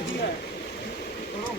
ਕੀ ਹੈ। ਚਲੋ।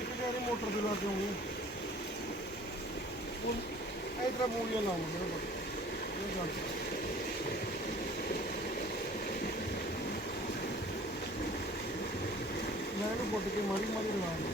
ਇੱਕ ਜਿਹੜੀ ਮੋਟਰ ਦੇ ਲਾ ਕੇ ਆਉਣੀ ਹੈ ਉਹ ਇਧਰ ਮੂਲੀਆਂ ਲਾਉਂਗੇ ਮੇਰੇ ਕੋਲ। ਮੈਂ ਇਹਨੂੰ ਪੁੱਟ ਕੇ ਮਾਰੀ ਮਾਰੀ ਲਾ ਲਈ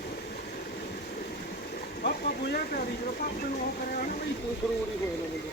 ਪਾਪਾ ਬੁਝਾ ਕਰੀ ਜਦੋਂ ਪਾਪੇ ਨੂੰ ਉਹ ਕਰਿਆ ਨਾ ਬਈ। ਕੋਈ ਜ਼ਰੂਰੀ ਹੋਏ ਨਾ ਬੰਦੇ।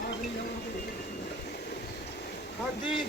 ਆਖਰੀ ਹੁਣ। ਹਾਂਜੀ।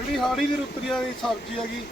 ਜਿਹੜੀ ਹਾੜੀ ਦੀ ਰੁੱਤ ਦੀ ਸਬਜ਼ੀ ਹੈਗੀ,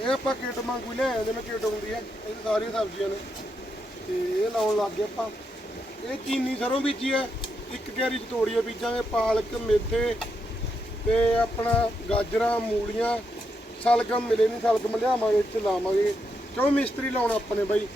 ਇਹ ਆਪਾਂ ਕਿਟ ਵਾਂਗੂ ਹੀ ਲਿਆਏ ਜਿਵੇਂ ਕਿਟ ਹੁੰਦੀ ਹੈ ਇਹ ਸਾਰੀਆਂ ਸਬਜ਼ੀਆਂ ਨੇ। ਤੇ ਇਹ ਲਾਉਣ ਲੱਗ ਗਏ ਆਪਾਂ। ਇਹ ਚੀਨੀ ਸਰੋਂ ਬੀਜੀ ਹੈ ਇੱਕ ਕਿਆਰੀ ਚ ਤੋੜੀਏ ਬੀਜਾਂਗੇ ਪਾਲਕ, ਮੇਥੇ ਤੇ ਆਪਣਾ ਗਾਜਰਾਂ, ਮੂਲੀਆਂ, ਸਲਗਮ ਮਿਲੇ ਨਹੀਂ ਸਲਗਮ ਲਿਆਵਾਂਗੇ ਇੱਥੇ ਲਾਵਾਂਗੇ। ਕਿਉਂ ਮਿਸਤਰੀ ਲਾਉਣਾ ਆਪਾਂ ਨੇ ਬਾਈ?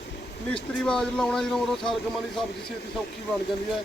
ਮਿਸਤਰੀ ਬਾਜ ਲਾਉਣਾ ਜਦੋਂ ਉਦੋਂ ਸਲਗਮਾਂ ਦੀ ਸਬਜ਼ੀ ਛੇਤੀ ਸੌਖੀ ਬਣ ਜਾਂਦੀ ਹੈ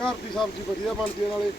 ਘਰ ਦੀ ਸਬਜ਼ੀ ਵਧੀਆ ਬਣਦੀ ਹੈ ਨਾਲੇ।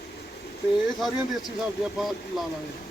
ਤੇ ਇਹ ਸਾਰੀਆਂ ਦੇਸੀ ਸਬਜ਼ੀਆਂ ਆਪਾਂ ਲਾ ਲਾਂਗੇ।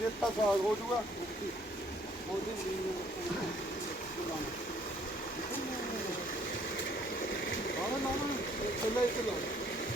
ਜੇ ਤਾਂ ਸਾਗ ਹੋ ਜਾਊਗਾ। ਉਹਦੀ ਆਹ ਨਾ ਨਾ ਕੱਲਾ ਇੱਕ ਲਾ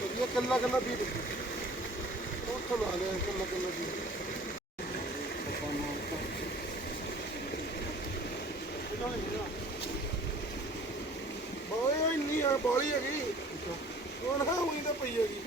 ਵਧੀਆ ਕੱਲਾ ਕੱਲਾ ਵੀ ਉੱਥੋਂ ਲਾ ਲਿਆ ਕੱਲਾ ਕੱਲਾ ਵੀ ਬੋਏ ਨਹੀਂ ਆ, ਬੋਲੀ ਹੈਗੀ। ਉਹ ਨਾ ਹੋਈ ਤਾਂ ਪਈ ਹੈਗੀ।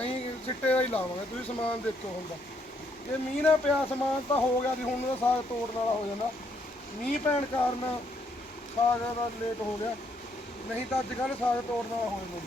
ਅਸੀਂ ਸਿੱਟੇ ਦਾ ਹੀ ਲਾਵਾਂਗੇ, ਤੁਸੀਂ ਸਮਾਨ ਦੇਖੋ ਹੁੰਦਾ। ਜੇ ਮੀਂਹ ਨਾ ਪਿਆ, ਸਮਾਨ ਤਾਂ ਹੋ ਗਿਆ ਜੀ ਹੁਣ ਦਾ ਸਾਗ ਤੋੜਨ ਵਾਲਾ ਹੋ ਜਾਂਦਾ। ਮੀਂਹ ਪੈਣ ਕਾਰਨ ਸਾਗ ਦਾ ਲੇਟ ਹੋ ਗਿਆ। ਨਹੀਂ ਤਾਂ ਅੱਜ ਕੱਲ੍ਹ ਸਾਗ ਤੋੜਨ ਵਾਲਾ ਹੋ ਜਾਂਦਾ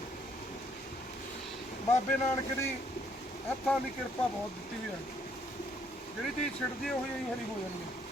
ਬਾਬੇ ਨਾਨਕ ਦੀ ਹੱਥਾਂ ਦੀ ਕਿਰਪਾ ਬਹੁਤ ਦਿੱਤੀ ਹੋਈ ਹੈ। ਜਿਹੜੀ ਚੀਜ਼ ਛਿੜਦੀ ਹੈ, ਉਹੀ ਐਂ ਹਰੀ ਹੋ ਜਾਂਦੀ ਹੈ।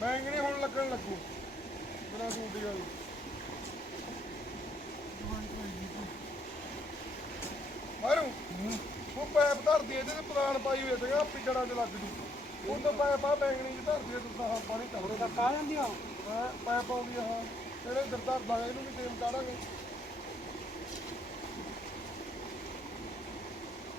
ਬੈਂਗਣੇ ਹੁਣ ਲੱਗਣ ਲੱਗੂ। ਬਿਨਾਂ ਸੂਟ ਦੀ ਗੱਲ ਮਾਰੂ ਉਹ ਪੈਪ ਧਰਦੀ ਇਹਦੇ ਤੇ ਪਲਾਨ ਪਾਈ ਹੋਏ ਸੀਗਾ ਪਿੱਜੜਾਂ 'ਚ ਲੱਗ ਜੂ। ਉਹ ਤੋਂ ਪੈਪ ਆ ਬੈਂਗਣੀ 'ਚ ਧਰਦੀ ਹੈ ਤੁਸੀਂ ਹਾਂ ਪਾਣੀ ਤਾਂ ਕਾ ਜਾਂਦੀ ਆ ਪੈਪ ਆਉਂਦੀ ਆ ਹਾਂ। ਇੱਧਰ ਧਰ ਦਾਂਗੇ ਇਹਨੂੰ ਵੀ ਤੇਲ ਚਾੜਾਂਗੇ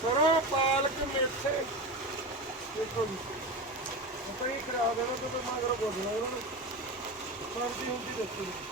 ਸਰੋਂ ਪਾਲਕ ਮੇਥੇ ਦੇਖੋ ਜੀ ਆਪਾਂ ਇਹ ਕਰਾ ਦੇਣਾ ਤੇ ਮੈਂ ਮਗਰੋਂ ਬੋਲਣਾ ਉਹਨਾਂ ਨੂੰ। ਸਬਜ਼ੀ ਹੁੰਦੀ ਦੱਸੋ ਲੈਣਾ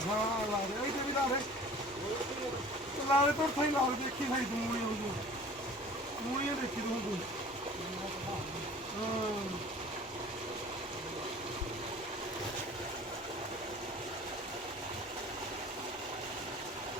ਹਾਂ, ਲਾ ਦੇ ਇਹ ਵੀ ਲਾ ਦੇ। ਤੇ ਲਾ ਦੇ ਤੁਰ ਸਹੀ ਲਾ ਦੇ ਦੇਖੀ ਸਹੀ ਤੂੰ ਮੂਲੀ ਹੋ ਜੂ ਮੂਲੀਆਂ ਦੇਖੀ ਤੂੰ ਤੂੰ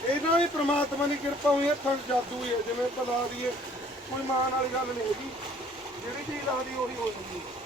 ਇਹਨਾਂ ਦੀ ਪ੍ਰਮਾਤਮਾ ਦੀ ਕਿਰਪਾ ਹੋਈ, ਹੱਥਾਂ 'ਚ ਜਾਦੂ ਹੀ ਹੈ, ਜਿਵੇਂ ਆਪਾਂ ਲਾ ਦਈਏ, ਕੋਈ ਮਾਣ ਵਾਲੀ ਗੱਲ ਨਹੀਂ ਹੈਗੀ। ਜਿਹੜੀ ਚੀਜ਼ ਲਾਦੀ ਉਹੀ ਹੋ ਜਾਂਦੀ ਹੈ।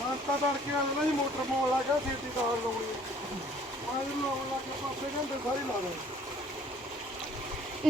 ਮਾਤਾ ਤੜਕੇ ਵਾਲਾ ਨਾ ਜੀ, ਮੋਟਰ ਮੋਲ ਲਾ ਛੇਤੀ ਤਾਰ ਲਾਉਣੀ ਦੇ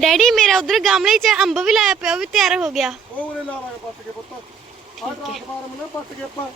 ਡੈਡੀ ਮੇਰਾ ਉਧਰ ਗਮਲੇ 'ਚ ਅੰਬ ਵੀ ਲਾਇਆ ਪਿਆ ਉਹ ਵੀ ਤਿਆਰ ਹੋ ਗਿਆ। ਉਹ ਉਰੇ ਲਾ ਲਾਂਗੇ ਪੱਟ ਕੇ ਪੁੱਤ। ਆਹ ਟ੍ਰਾਂਸਫਾਰਮ ਨਾ ਪੱਟ ਕੇ ਆਪਾਂ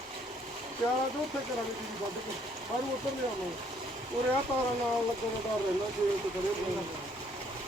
ਪਿਆਲਾ ਤੇ ਉੱਥੇ ਕਰਾਂਗੇ ਜੀ ਵੱਢ ਕੇ। ਬਾਹਰ ਉੱਤਰ ਲਿਆਵਾਂਗੇ ਉਰੇ ਆ ਤਾਰਾਂ ਨਾਲ ਲੱਗਣ ਦਾ ਡਰ ਰਹਿੰਦਾ ਜੇ ਤੇ ਕਰੇ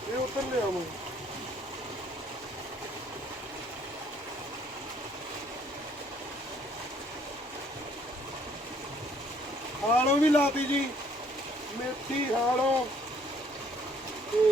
ਇਹ ਉੱਤਰ ਲਿਆਵਾਂਗੇ ਹਾਲੋਂ ਵੀ ਲਾਤੀ ਜੀ। ਮੇਥੀ ਹਾਲੋਂ ਤੇ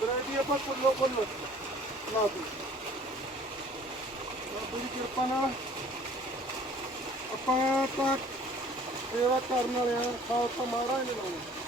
ਵੈਰਾਈਟੀ ਆਪਾਂ ਕੁੱਲੋ ਕੁੱਲ ਲਾਤੀ ਬਾਬੇ ਦੀ ਕਿਰਪਾ ਨਾਲ। ਆਪਾਂ ਤਾਂ ਸੇਵਾ ਕਰਨ ਵਾਲੇ ਆ। ਖਾਲ ਤਾਂ ਮਾਰਾ ਹੀ ਨਹੀਂ ਲਾਉਣਾ।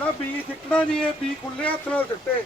ਜਿਹੜਾ ਬੀ ਸਿੱਟਣਾ ਜੀ, ਇਹ ਬੀ ਖੁੱਲੇ ਹੱਥ ਨਾਲ ਸਿੱਟੇ।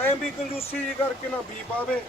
ਐਂ ਵੀ ਕੰਜੂਸੀ ਜੀ ਕਰਕੇ ਨਾ ਬੀ ਪਾਵੇ।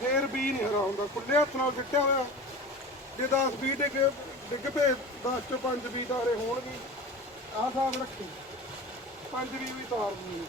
ਫੇਰ ਬੀ ਨਹੀਂ ਹਰਾ ਹੁੰਦਾ। ਖੁੱਲੇ ਹੱਥ ਨਾਲ ਸਿੱਟਿਆ ਹੋਇਆ। ਜੇ 10 ਬੀ ਡਿੱਗ ਡਿੱਗ ਪਏ 10 ਚੋਂ 5 ਬੀ ਤਾਰੇ ਹੋਣਗੇ। ਆਹ ਹਿਸਾਬ ਰੱਖੀ। 5 ਬੀ ਵੀ ਤਾਰ ਦਿੰਦੇ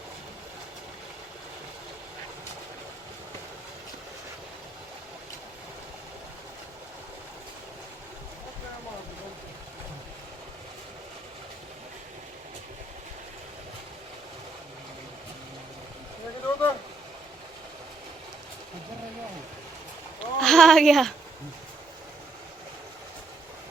ਆ ਗਿਆ।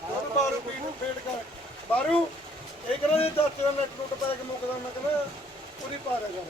ਉਹ ਬਾਰੂ ਪੀਣ ਫੇਡ ਕਰ। ਬਾਰੂ ਇਹ ਕਹਿੰਦਾ ਜੇ ਚਾਚੇ ਦਾ ਨੈਟ ਨੁੱਟ ਪੈ ਕੇ ਮੁੱਕਦਾ ਮੈਂ ਕਹਿੰਦਾ ਪੂਰੀ ਪਾ ਰਿਆ ਕਰ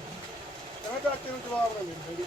ਕਹਿੰਦਾ ਚਾਚੇ ਨੂੰ ਜਵਾਬ ਨਾ ਦੇ ਫੇਡੀ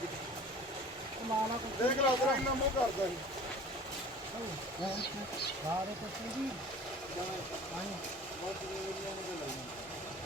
ਕਮਾਲਾ ਦੇਖ ਲਾ ਤੇਰਾ ਇੰਨਾ ਮੋਹ ਕਰਦਾ ਸੀ। ਸਾਰੇ ਕੁੱਤੇ ਦੀ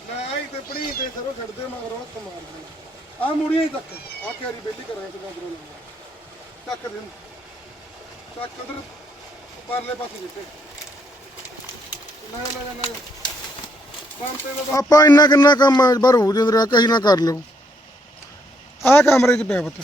ਲੈ, ਆਈ ਤੇ ਪੜੀ ਤੇ ਸਰੋਂ ਛੱਡਦੇ ਮਗਰ ਹੱਥ ਮਾਰਦੇ ਆ ਮੁੜੀਆਂ ਹੀ ਤੱਕ ਆ ਕਿਆਰੀ ਬੇਲੀ ਕਰਾਂ ਤੇ ਮਗਰੋਂ ਲਾਉਂਦਾ ਚੱਕ ਦੇ ਚੱਕ ਉਧਰ ਪਰਲੇ ਪਾਸੇ ਜਿੱਤੇ। ਲੈ ਬੰਤੇ ਦਾ ਆਪਾਂ ਇੰਨਾ ਕਿੰਨਾ ਕੰਮ ਆ ਬਾਰ ਹੋ ਜਿੰਦਰਾ ਕਹੀ ਨਾ ਕਰ ਲਓ। ਆ ਕਮਰੇ 'ਚ ਪਿਆ ਪੁੱਤ।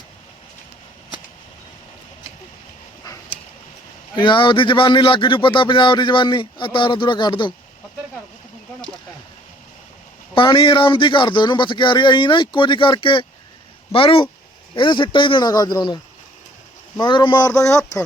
ਪੰਜਾਬ ਦੀ ਜਵਾਨੀ ਲੱਗ ਜੂ ਪਤਾ ਪੰਜਾਬ ਦੀ ਜਵਾਨੀ। ਆ ਤਾਰਾ ਤੁਰਾ ਕੱਢ ਦੋ। ਪੱਤਰ ਕਰ ਪੁੱਤ ਦੁੰਗਾ ਨਾ ਪੱਟਾ ਪਾਣੀ ਆਰਾਮ ਦੀ ਕਰ ਦੋ ਇਹਨੂੰ ਬਸ ਕਿਆਰੀ ਐਂ ਨਾ ਇੱਕੋ ਜੀ ਕਰਕੇ। ਬਾਰੂ ਇਹਦੇ ਸਿੱਟਾ ਹੀ ਦੇਣਾ ਗਾਜਰਾਂ ਦਾ। ਮਗਰੋਂ ਮਾਰ ਦਾਂਗੇ ਹੱਥ।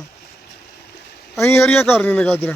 ਐਂ ਹਰੀਆਂ ਕਰਨੀਆਂ ਨੇ ਗਾਜਰਾਂ।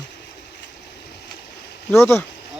ਜੋਤ। ਆ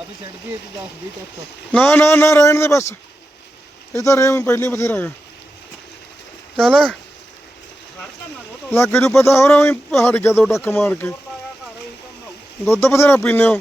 ਵੀ ਛੱਡ ਦੀ 10 20 ਤੱਕ। ਨਾ ਨਾ ਨਾ ਰਹਿਣ ਦੇ ਬਸ। ਇਹ ਤਾਂ ਰੇਹ ਪਹਿਲੀ ਬਥੇਰਾ ਹੈਗਾ ਚੱਲ। ਲੱਗ ਜੂ ਪਤਾ ਹੋਰ ਉਹੀ ਹਟ ਗਿਆ ਦੋ ਡੱਕ ਮਾਰ ਕੇ। ਦੁੱਧ ਬਥੇਰਾ ਪੀਨੇ ਹੋ।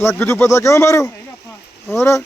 ਲੱਗ ਜੂ ਪਤਾ ਕਿਉਂ ਮਾਰੂ? ਹੋਰ।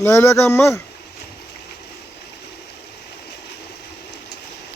ਲੈ ਲਿਆ ਕੰਮ।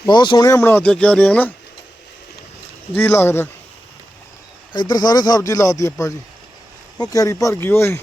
ਬਹੁਤ ਸੋਹਣੀਆਂ ਬਣਾਤੀਆਂ ਕਿਆਰੀਆਂ ਨਾ ਜੀ ਲੱਗਦਾ। ਇੱਧਰ ਸਾਰੇ ਸਬਜ਼ੀ ਲਾਤੀ ਆਪਾਂ ਜੀ। ਉਹ ਕਿਆਰੀ ਭਰ ਗਈ, ਓਏ।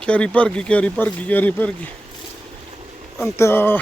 ਕਿਆਰੀ ਭਰ ਗਈ, ਕਿਆਰੀ ਭਰ ਗਈ, ਕਿਆਰੀ ਭਰ ਗਈ। ਅੰਤਿਆ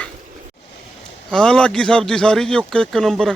ਹਾਂ, ਲੱਗੀ ਸਬਜ਼ੀ ਸਾਰੀ ਜੀ, ਓਕੇ, ਇੱਕ ਨੰਬਰ।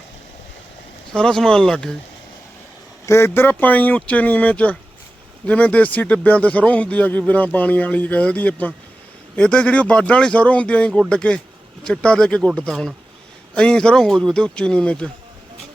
ਸਾਰਾ ਸਮਾਨ ਲੱਗ ਗਿਆ ਜੀ। ਤੇ ਇੱਧਰ ਆਪਾਂ ਹੀ ਉੱਚੇ ਨੀਵੇਂ ਚ, ਜਿਵੇਂ ਦੇਸੀ ਟਿੱਬਿਆਂ ਤੇ ਸਰੋਂ ਹੁੰਦੀ ਆ ਕਿ ਬਿਨਾ ਪਾਣੀ ਵਾਲੀ ਕਹਿ ਦਈਏ ਆਪਾਂ। ਇਹ ਤੇ ਜਿਹੜੀ ਉਹ ਬਾਡਾਂ ਵਾਲੀ ਸਰੋਂ ਹੁੰਦੀ ਐਂ ਗੁੱਡ ਕੇ, ਚਿੱਟਾ ਦੇ ਕੇ ਗੁੱਡਤਾ ਹੁਣ। ਐਂ ਸਰੋਂ ਹੋ ਜੂ ਤੇ ਉੱਚੀ ਨੀਵੇਂ ਚ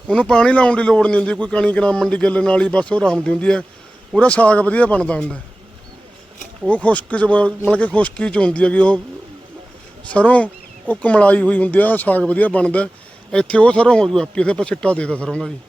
ਉਹਨੂੰ ਪਾਣੀ ਲਾਉਣ ਦੀ ਲੋੜ ਨਹੀਂ ਹੁੰਦੀ, ਕੋਈ ਕਣੀ ਗ੍ਰਾਮ ਮੰਡੀ ਗਿੱਲ ਨਾਲ ਹੀ ਬਸ ਉਹ ਆਰਾਮ ਦੀ ਹੁੰਦੀ ਹੈ। ਉਹਦਾ ਸਾਗ ਵਧੀਆ ਬਣਦਾ ਹੁੰਦਾ ਉਹ ਖੁਸ਼ਕ ਚ ਮਤਲਬ ਕਿ ਖੁਸ਼ਕੀ ਚ ਹੁੰਦੀ ਹੈਗੀ, ਉਹ ਸਰੋਂ ਉਹ ਕਮਲਾਈ ਹੋਈ ਹੁੰਦੀ ਆ, ਸਾਗ ਵਧੀਆ ਬਣਦਾ ਇੱਥੇ ਉਹ ਸਰੋਂ ਹੋ ਜੂ ਆਪੀ, ਇੱਥੇ ਆਪਾਂ ਛਿੱਟਾ ਦੇਦਾ ਸਰੋਂ ਦਾ ਜੀ।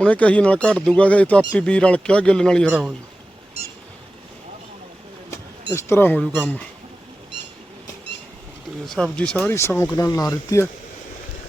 ਹੁਣ ਇਹ ਕਹੀ ਨਾਲ ਘਟ ਦੂਗਾ ਤੇ ਇਹ ਤਾਂ ਆਪੀ ਬੀਰ ਰਲ ਕੇ ਆ, ਗਿੱਲ ਨਾਲ ਹੀ ਹਰਾ ਹੋ ਜੂ। ਇਸ ਤਰ੍ਹਾਂ ਹੋ ਜੂ ਕੰਮ। ਸਬਜ਼ੀ ਸਾਰੀ ਸ਼ੌਂਕ ਨਾਲ ਲਾ ਦਿੱਤੀ ਹੈ।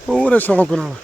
ਪੂਰੇ ਸ਼ੌਂਕ ਨਾਲ।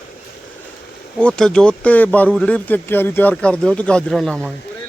ਉੱਥੇ ਜੋਤੇ, ਬਾਰੂ ਜਿਹੜੇ ਵੀ ਤੇ ਕਿਆਰੀ ਤਿਆਰ ਕਰਦੇ ਉਹ ਚ ਗਾਜਰਾਂ ਲਾਵਾਂਗੇ। ਪੂਰੇ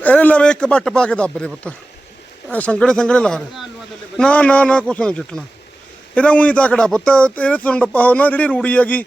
ਇਹਦੇ ਲਵੇ ਇੱਕ ਬੱਟ ਪਾ ਕੇ ਦੱਬ ਦੇ ਪੁੱਤ। ਇਹ ਸੰਗੜੇ ਸੰਗੜੇ ਲਾ ਰਹੇ ਨਾ ਨਾ ਨਾ, ਕੁਛ ਨਹੀਂ ਚਿੱਟਣਾ। ਇਹਦਾ ਉਹੀ ਤਕੜਾ ਪੁੱਤ ਤੇ ਇਹਦੇ ਸੁੰਡ ਪਾਓ ਨਾ ਜਿਹੜੀ ਰੂੜੀ ਹੈਗੀ,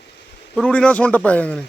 ਰੂੜੀ ਨਾਲ ਸੁੰਡ ਪੈ ਜਾਂਦੇ ਨੇ।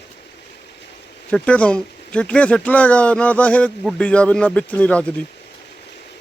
ਚਿੱਟੇ ਤੋਂ, ਚਿੱਟੀਆਂ ਸਿੱਟ ਲੈਗਾ ਨਾਲ ਤਾਂ ਇਹ ਗੁੱਡੀ ਜਾਵੇ, ਨਾ ਵਿੱਚ ਨਹੀਂ ਰਚਦੀ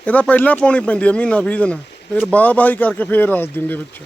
ਇਹਦਾ ਪਹਿਲਾਂ ਪਾਉਣੀ ਪੈਂਦੀ ਹੈ, ਮਹੀਨਾ 20 ਦਿਨ। ਫਿਰ ਬਾਹ ਬਾਹੀ ਕਰਕੇ ਫੇਰ ਰਚ ਦਿੰਦੇ ਵਿੱਚ।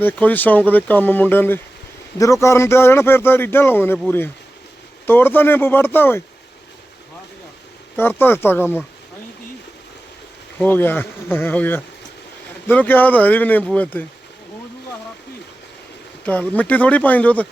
ਦੇਖੋ ਜੀ, ਸ਼ੌਂਕ ਦੇ ਕੰਮ ਮੁੰਡਿਆਂ ਦੇ। ਜਦੋਂ ਕਰਨ ਤੇ ਆ ਜਾਣ, ਫਿਰ ਤਾਂ ਰੀਝਾਂ ਲਾਉਂਦੇ ਨੇ ਪੂਰੀਆਂ। ਤੋੜਤਾ ਨਿੰਬੂ ਵੜਤਾ ਓਏ। ਕਰਤਾ ਦਿੱਤਾ ਕੰਮ। ਹੋ ਗਿਆ ਹੋ ਗਿਆ। ਤੈਨੂੰ ਕਿਹਾ ਤਾਂ ਇਹਦੀ ਵੀ ਨਿੰਬੂ ਇੱਥੇ। ਚੱਲ, ਮਿੱਟੀ ਥੋੜੀ ਪਾਈ ਜੋਤ।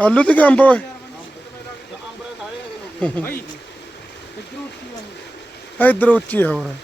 ਆਲੂ ਤੇ ਅੰਬ ਓਏ। ਭਾਈ ਇੱਧਰ ਉੱਚੀ ਆ ਹੋਰ।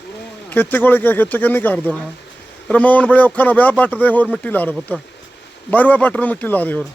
ਖਿੱਚ ਕੋਲੇ ਕਿਆ ਖਿੱਚ ਕੇ ਨਹੀਂ ਕਰ ਦੇਣਾ। ਰਮਾਉਣ ਵੇਲੇ ਔਖਾ ਨਾ ਵਿਆਹ ਪੱਟ ਦੇ ਹੋਰ ਮਿੱਟੀ ਲਾ ਲਓ ਪੁੱਤ। ਬਾਰੂਆ ਪੱਟ ਨੂੰ ਮਿੱਟੀ ਲਾ ਦੇ ਹੋਰ।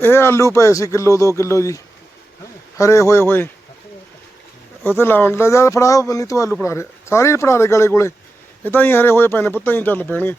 ਇਹ ਆਲੂ ਪਏ ਸੀ ਕਿਲੋ 2 ਕਿਲੋ ਜੀ। ਹਰੇ ਹੋਏ ਹੋਏ। ਉਹ ਤੇ ਲਾਉਣ ਦਾ ਜਦ ਫੜਾ, ਨਹੀਂ ਤੂੰ ਆਲੂ ਫੜਾ ਰਿਹਾ ਸਾਰੇ ਫੜਾ ਦੇ ਗਲੇ ਕੋਲੇ ਇਹ ਤਾਂ ਹੀ ਹਰੇ ਹੋਏ ਪਏ ਨੇ ਪੁੱਤਾਂ ਹੀ ਚੱਲ ਪੈਣਗੇ।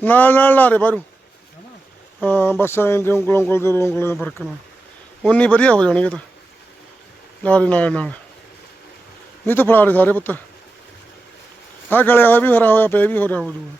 ਨਾਲ ਨਾਲ ਲਾ ਰਹੇ ਬਾਰੂ ਹਾਂ, ਬਸ ਐਂ ਜਿਉਂ ਉਂਗਲਾਂ ਉਂਗਲ ਦੇ ਉਂਗਲਾਂ ਦਾ ਫ਼ਰਕ ਨਾਲ ਉਨੀ ਵਧੀਆ ਹੋ ਜਾਣਗੇ ਤਾਂ। ਲਾ ਦੇ ਨਾਲ ਨਾਲ। ਨਹੀਂ ਤੂੰ ਫੜਾ ਦੇ ਸਾਰੇ ਪੁੱਤ। ਆਹ ਗਲਿਆ ਹੋਇਆ ਵੀ ਹਰਾ ਹੋਇਆ ਪਿਆ ਇਹ ਵੀ ਹਰਾ ਹੋ ਜੂਗਾ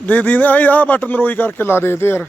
ਦੇ ਦੀ ਨੇ ਆਹ ਆਹ ਬਟਨ ਰੋਈ ਕਰਕੇ ਲਾ ਦੇ ਤੇ ਯਾਰ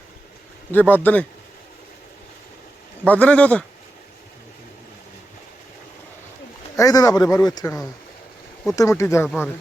ਜੇ ਵੱਧ ਨੇ। ਵੱਧ ਨੇ ਜੋਤ? ਇਹ ਤੇ ਦੱਬ ਦੇ ਬਾਰੂ ਇੱਥੇ ਹਾਂ। ਉੱਤੇ ਮਿੱਟੀ ਜਾ ਪਾ ਦੇ।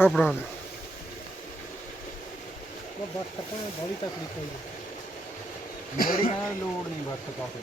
ਆ ਫੜਾ ਦੇ। ਉਹ ਬੱਟ ਤਾਂ ਬੜੀ ਤਕਲੀਫ ਹੋਈ ਮੇਰੀ ਕਹਿੰਦਾ ਲੋੜ ਨਹੀਂ ਬੱਟ ਕੱਟ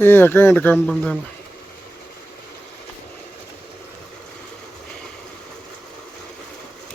ਇਹ ਆ ਘੈਂਟ ਕੰਮ ਬੰਦਿਆਂ ਦਾ।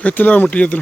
ਖਿੱਚ ਲਿਆ ਮਿੱਟੀ ਇੱਧਰ।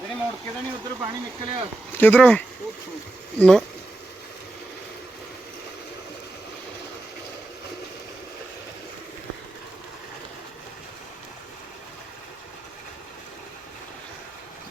ਜਿਹੜੇ ਮੋੜ ਕੇ ਤਾਂ ਨਹੀਂ ਉਧਰ ਪਾਣੀ ਨਿਕਲਿਆ। ਕਿਧਰੋਂ? ਨਾ।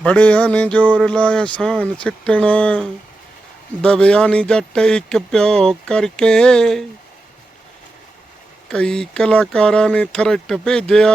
ਬੜਿਆਂ ਨੇ ਜ਼ੋਰ ਲਾਇਆ ਸਾਨ ਸਿੱਟਣਾ, ਦਬਿਆ ਨਹੀਂ ਜੱਟ ਇੱਕ ਪਿਓ ਕਰਕੇ। ਕਈ ਕਲਾਕਾਰਾਂ ਨੇ ਥਰਟ ਭੇਜਿਆ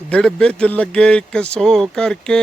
ਡਿੜ ਵਿੱਚ ਲੱਗੇ ਇੱਕ ਸੋ ਕਰਕੇ।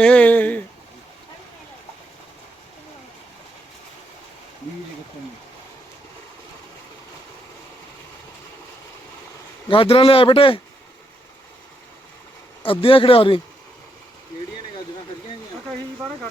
ਗਾਜਰਾਂ ਲਿਆ ਬੇਟੇ। ਅੱਧੀਆਂ ਖੜਿਆਰੀ ਕਿਹੜੀਆਂ ਨੇ ਗਾਜਰਾਂ ਖੜੀਆਂ ਗਈਆਂ ਕਹੀ ਬਾਰੇ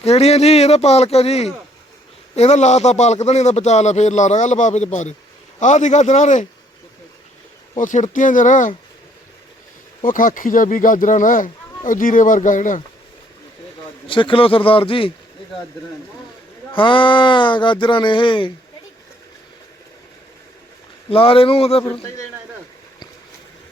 ਕਿਹੜੀਆਂ ਜੀ? ਇਹਦਾ ਪਾਲਕ ਹੈ ਜੀ। ਇਹਦਾ ਲਾਤਾ ਪਾਲਕ, ਤਾਂ ਨਹੀਂ ਇਹਦਾ ਬਚਾ ਲੈ ਫੇਰ ਲਾ ਰਹਾ ਲਫਾਫੇ ਚ ਪਾ ਦੇ। ਆਹ ਦੀ ਗਾਜਰਾਂ ਦੇ। ਉਹ ਛਿੜਤੀਆਂ ਜਰਾ। ਉਹ ਖਾਖੀ ਜਾ ਵੀ ਗਾਜਰਾਂ ਨਾ। ਉਹ ਜੀਰੇ ਵਰਗਾ ਜਿਹੜਾ। ਸਿੱਖ ਲਓ ਸਰਦਾਰ ਜੀ। ਹਾਂ, ਗਾਜਰਾਂ ਨੇ ਇਹ। ਲਾ ਰੇ ਨੂੰ ਉਹਦਾ ਫਿਰ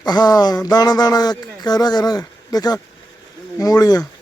ਹਾਂ ਦਾਣਾ ਦਾਣਾ ਕਹਿਰਾ ਕਹਿਰਾ ਦੇਖਾ, ਮੂਲੀਆਂ। ਇਹ ਵੀ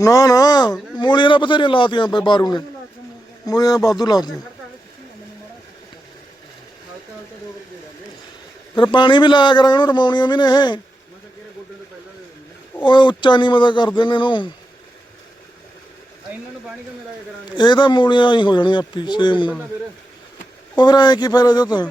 ਨਾ ਨਾ, ਮੂਲੀਆਂ ਤਾਂ ਬਥੇਰੀਆਂ ਲਾਤੀਆਂ ਬਈ ਬਾਰੂ ਨੇ। ਮੂਲੀਆਂ ਤਾਂ ਵਾਧੂ ਲਾਤੀਆਂ। ਫਿਰ ਪਾਣੀ ਵੀ ਲਾਇਆ ਕਰਾਂਗੇ ਨੂੰ ਰਮਾਉਣੀਆਂ ਵੀ ਨੇ ਇਹ। ਉਹ ਉੱਚਾ ਨਹੀਂ ਮਤਾ ਕਰਦੇ ਨੇ ਇਹਨੂੰ। ਇਹਨਾਂ ਨੂੰ ਪਾਣੀ ਕਿਵੇਂ ਲਾਇਆ ਕਰਾਂਗੇ ਇਹ ਤਾਂ ਮੂਲੀਆਂ ਹੀ ਹੋ ਜਾਣੀਆਂ ਆਪੀ ਸੇਮ ਨਾਲ। ਉਹ ਫਿਰ ਐ ਕੀ ਫਾਇਦਾ ਜੋ ਤਾਂ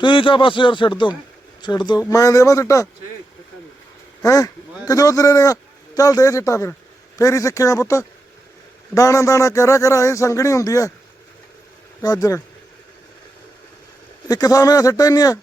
ਠੀਕ ਆ ਬਸ ਯਾਰ, ਛੱਡ ਦੋ ਛੱਡ ਦੋ। ਮੈਂ ਦੇਵਾਂ ਸਿੱਟਾ? ਹੈ? ਕਿ ਜੋ ਤੇਰੇ ਦੇਗਾ ਚੱਲ ਦੇ ਸਿੱਟਾ ਫਿਰ। ਫੇਰ ਹੀ ਸਿੱਖੇਗਾ ਪੁੱਤ। ਦਾਣਾ ਦਾਣਾ ਕਹਿਰਾ ਕਹਿਰਾ, ਇਹ ਸੰਗਣੀ ਹੁੰਦੀ ਹੈ ਗਾਜਰ। ਇੱਕ ਥਾਂ ਮੈਂ ਸਿੱਟਾ ਨਹੀਂ ਆ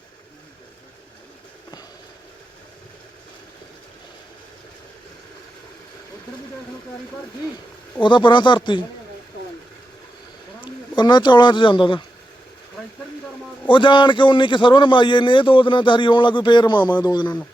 ਉਹਦਾ ਪਰਾਂ ਧਰਤੀ। ਉਹਨਾਂ ਚੌਲਾਂ 'ਚ ਜਾਂਦਾ ਤਾਂ। ਉਹ ਜਾਣ ਕੇ ਉਨੀ ਕਿ ਸਰੋਂ ਰਮਾਈਏ ਨੇ ਇਹ ਦੋ ਦਿਨਾਂ ਚ ਹਰੀ ਆਉਣ ਲੱਗ ਪਈ ਫੇਰ ਰਮਾਵਾਂ ਦੋ ਦਿਨਾਂ ਨੂੰ।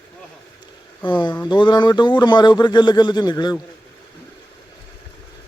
ਹਾਂ ਦੋ ਦਿਨਾਂ ਨੂੰ ਇਹ ਟੰਗੂਰ ਮਾਰਿਓ ਫਿਰ ਗਿੱਲ ਗਿੱਲ ਚ ਨਿਕਲਿਓ।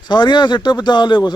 ਸਾਰੀਆਂ ਸਿੱਟ ਬਚਾ ਲਿਓ ਕੁਛ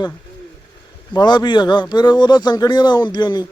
ਬਾਲਾ ਵੀ ਹੈਗਾ ਫਿਰ ਉਹਦਾ ਸੰਗਣੀਆਂ ਦਾ ਹੁੰਦੀਆਂ ਨਹੀਂ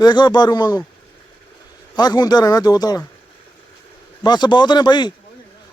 ਦੇਖੋ ਬਾਰੂ ਮੰਗੋ ਆ ਖੁੰਦਾ ਰਹਿਣਾ ਜੋਤ ਵਾਲਾ। ਬਸ ਬਹੁਤ ਨੇ ਬਾਈ।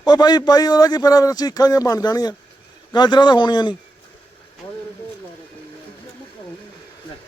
ਉਹ ਬਾਈ ਬਾਈ ਉਹਦਾ ਕੀ ਫਿਰ ਸਿੱਖਾਂ ਜਿਹੀਆਂ ਬਣ ਜਾਣੀਆਂ। ਗਾਜਰਾਂ ਤਾਂ ਹੋਣੀਆਂ ਨਹੀਂ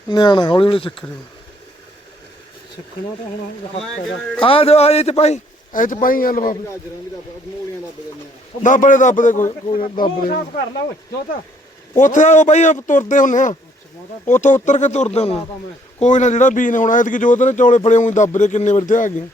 ਨਿਆਣਾ ਹੌਲੀ ਹੌਲੀ ਸਿੱਖ ਰਿਹਾ ਸਿੱਖਣਾ ਤਾਂ ਹੁਣ ਹੱਥ ਆ ਜੋ ਆ ਇਹ ਚ ਪਾਈ ਇਹ ਚ ਪਾਈ ਆ ਲਵਾ ਗਾਜਰਾਂ ਵੀ ਦੱਬ ਮੂਲੀਆਂ ਦੱਬ ਦਿੰਦੇ ਆ। ਕੋਈ ਕੋਈ ਨਾ, ਦੱਬ ਦੇ। ਸਾਫ਼ ਕਰ ਲਾ ਓਏ ਜੋਤ। ਉੱਥੇ ਉਹ ਬਾਈ ਤੁਰਦੇ ਹੁੰਨੇ ਆ। ਉੱਥੋਂ ਉੱਤਰ ਕੇ ਤੁਰਦੇ ਹੁੰਨੇ ਕੋਈ ਨਾ ਜਿਹੜਾ ਬੀ ਨੇ ਹੁਣ ਐਤਕੀ ਜੋਤ ਨੇ ਚੌਲੇ ਫੜੇ ਉਹੀ ਦੱਬ ਦੇ ਕਿੰਨੇ ਵਾਰ ਤੇ ਆ ਗਏ।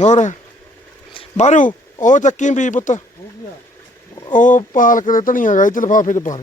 ਹੋਰ ਬਾਰੂ ਉਹ ਚੱਕੀ ਬੀ ਪੁੱਤ। ਉਹ ਪਾਲਕ ਦੇ ਧਨੀਆ ਗਾ ਇਹ ਚ ਲਿਫਾਫੇ ਚ ਪਾ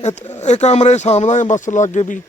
ਇਹ- ਇਹ ਕਮਰੇ ਸਾਹਮਣੇ ਬਸ ਲੱਗੇ ਵੀ।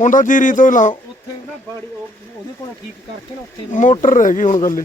ਹੁਣ ਤਾਂ ਜੀਰੀ ਤੋਂ ਲਾ ਉੱਥੇ ਨਾ ਬਾੜੀ ਉਹ ਉਹਦੇ ਕੋਲ ਠੀਕ ਕਰਕੇ ਨਾ ਉੱਥੇ ਮੋਟਰ ਰਹਿ ਗਈ ਹੁਣ ਗੱਲੇ।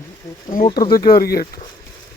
ਮੋਟਰ ਤੇ ਕਿਹੜੀ ਹੈ ਇੱਕ।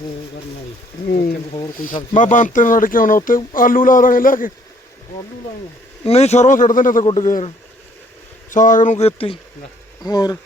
ਉਹ ਕਰਨ ਵਾਲੀ ਉੱਥੇ ਹੋਰ ਕੋਈ ਸਬਜ਼ੀ ਮੈਂ ਬੰਤੇ ਨੂੰ ਲੜ ਕੇ ਆਉਣਾ ਉੱਤੇ ਆਲੂ ਲਾ ਦਾਂਗੇ ਲਿਆ ਕੇ। ਆਲੂ ਲਾਉਣਾ ਨਹੀਂ ਸਰੋਂ ਛੱਡਦੇ ਨੇ ਤੇ ਗੁੱਡ ਗਿਆ ਸਾਗ ਨੂੰ ਲੈ। ਹੋਰ।